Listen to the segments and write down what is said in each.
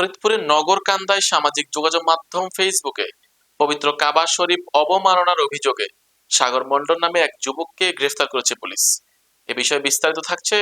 ফরিদপুরের নগরকান্দায় সামাজিক যোগাযোগ মাধ্যম ফেসবুকে পবিত্র কাবা শরীফ অবমাননার অভিযোগে সাগর মন্ডল নামে এক যুবককে গ্রেফতার করেছে পুলিশ। এ বিষয়ে বিস্তারিত থাকছে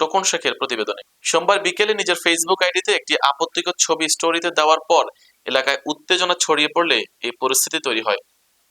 টোকন শেখের প্রতিবেদনে। সোমবার বিকেলে নিজের ফেসবুক আইডিতে একটি আপত্তিকর ছবি স্টোরিতে দেওয়ার পর এলাকায় উত্তেজনা ছড়িয়ে পড়লে এই পরিস্থিতি তৈরি হয়।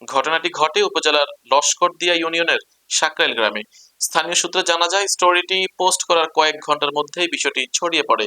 ঘটনাটি ঘটে উপজেলার লস্করদিয়া ইউনিয়নের সাকরাইল গ্রামে। স্থানীয় সূত্রে জানা যায়, স্টোরিটি পোস্ট করার কয়েক ঘণ্টার মধ্যেই বিষয়টি ছড়িয়ে পড়ে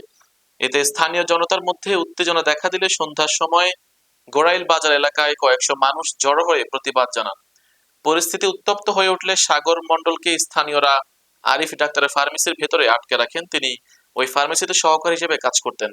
এতে স্থানীয় জনতার মধ্যে উত্তেজনা দেখা দিলে সন্ধ্যার সময় গোড়াইল বাজার এলাকায় কয়েকশো মানুষ জড়ো হয়ে প্রতিবাদ জানান। পরিস্থিতি উত্তপ্ত হয়ে উঠলে সাগর মণ্ডলকে স্থানীয়রা আরিফ ডাক্তারের ফার্মেসির ভেতরে আটকে রাখেন। তিনি ওই ফার্মেসিতে সহকারী হিসেবে কাজ করতেন।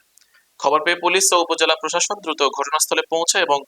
খবর পেয়ে পুলিশ ও উপজেলা প্রশাসন দ্রুত ঘটনাস্থলে পৌঁছায় এবং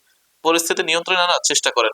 পরিস্থিতি নিয়ন্ত্রণে আনার চেষ্টা করেন।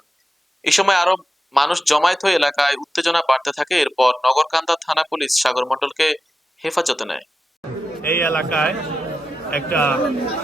এই সময় আরও মানুষ জমায়েত হয়ে এলাকায় উত্তেজনা বাড়তে থাকে। এরপর নগরকান্দা থানা পুলিশ সাগর মণ্ডলকে হেফাজতে নেয়। এই এলাকায় একটা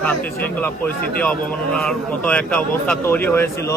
শান্তি শৃঙ্খলা পরিস্থিতি অবমাননার মতো একটা অবস্থা তৈরি হয়েছিল।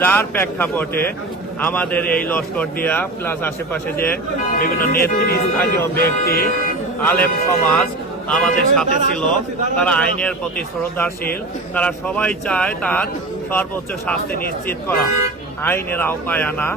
যার প্রেক্ষাপটে আমাদের এই লস্কর দিয়া প্লাস আশেপাশে যে বিভিন্ন নেতৃস্থানীয় ব্যক্তি, আলেম সমাজ আমাদের সাথে ছিল। তারা আইনের প্রতি শ্রদ্ধাশীল। তারা সবাই চায় তার সর্বোচ্চ শাস্তি নিশ্চিত করা। আইনের আওতায় আনা।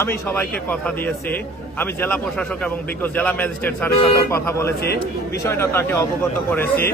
আমি সবাইকে কথা দিয়েছি। আমি জেলা প্রশাসক এবং বিজ্ঞ জেলা ম্যাজিস্ট্রেট স্যারের সাথে কথা বলেছি। বিষয়টা তাকে অবগত করেছি।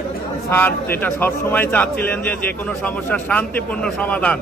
স্যার যেটা সবসময় চাচ্ছিলেন যে যে কোনো সমস্যার শান্তিপূর্ণ সমাধান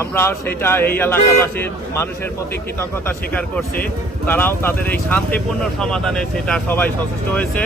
আমরা সেটা এই এলাকাবাসীর মানুষের প্রতি কৃতজ্ঞতা স্বীকার করছি। তারাও তাদের এই শান্তিপূর্ণ সমাধানে সেটা সবাই সচেষ্ট হয়েছে।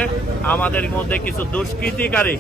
আমাদের মধ্যে কিছু দুষ্কৃতিকারী,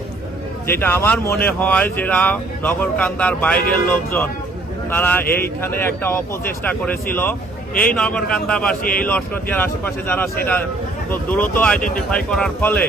যেটা আমার মনে হয় যেটা নগরকান্দার বাইরের লোকজন, তারা এইখানে একটা অপচেষ্টা করেছিল। এই নগরকান্দাবাসী, এই লস্করদিয়ার আশেপাশে যারা সেটা দ্রুত আইডেন্টিফাই করার ফলে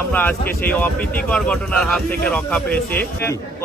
আমরা আজকে সেই অপ্রীতিকর ঘটনার হাত থেকে রক্ষা পেয়েছি।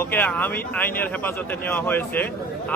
ওকে, আমি আইনের হেফাজতে নেওয়া হয়েছে।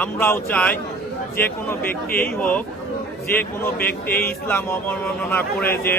আমরাও চাই যে কোনো ব্যক্তিই হোক, যে কোনো ব্যক্তি ইসলাম অবমাননা করে যে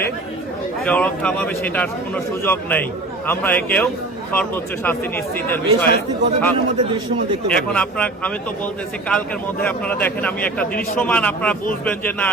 রক্ষা পাবে সেটার কোনো সুযোগ নেই। আমরা একেও সর্বোচ্চ শাস্তি নিশ্চিতের বিষয়ে এখন আপনার আমি তো বলতেছি কালকের মধ্যে আপনারা দেখেন আমি একটা দৃশ্যমান আপনারা বুঝবেন যে না